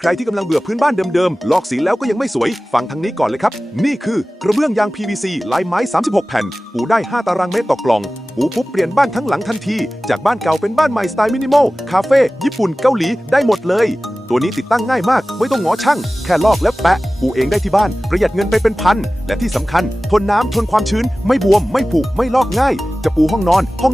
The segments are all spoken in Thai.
ใครที่กำลังเบื่อพื้นบ้านเดิมๆ ลอกสีแล้วก็ยังไม่สวย ฟังทางนี้ก่อนเลยครับ นี่คือกระเบื้องยาง PVC ลายไม้ 36 แผ่น ปูได้ 5 ตารางเมตรต่อกล่อง ปูปุ๊บเปลี่ยนบ้านทั้งหลังทันที จากบ้านเก่าเป็นบ้านใหม่สไตล์มินิมอล คาเฟ่ ญี่ปุ่น เกาหลี ได้หมดเลย ตัวนี้ติดตั้งง่ายมาก ไม่ต้องงอช่าง แค่ลอกแล้วแปะ ปูเองได้ที่บ้าน ประหยัดเงินไปเป็นพัน และที่สำคัญ ทนน้ำทนความชื้น ไม่บวม ไม่ผุ ไม่ลอกง่าย จะปูห้องนอน ห้อง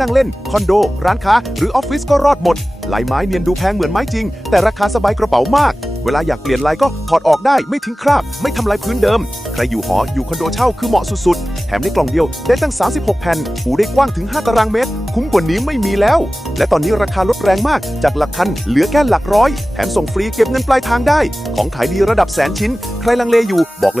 นั่งเล่น คอนโด ร้านค้า หรือออฟฟิศก็รอดหมด ลายไม้เนียนดูแพงเหมือนไม้จริง แต่ราคาสบายกระเป๋ามาก เวลาอยากเปลี่ยนลายก็ถอดออกได้ไม่ทิ้งคราบ ไม่ทำลายพื้นเดิม ใครอยู่หออยู่คอนโดเช่าคือเหมาะสุดๆ แถมในกล่องเดียวได้ตั้ง 36 แผ่นปูได้กว้างถึง 5 ตารางเมตร คุ้มกว่านี้ไม่มีแล้ว และตอนนี้ราคาลดแรงมากจากหลักพันเหลือแค่หลักร้อย แถมส่งฟรีเก็บเงินปลายทางได้ ของขายดีระดับแสนชิ้น ใครลังเลอยู่ บอกเล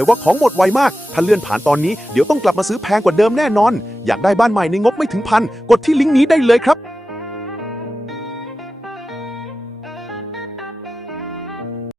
ยว่าของหมดไวมากถ้าเลื่อนผ่านตอนนี้เดี๋ยวต้องกลับมาซื้อแพงกว่าเดิมแน่นอน อยากได้บ้านใหม่ในงบไม่ถึงพันกดที่ลิงก์นี้ได้เลยครับ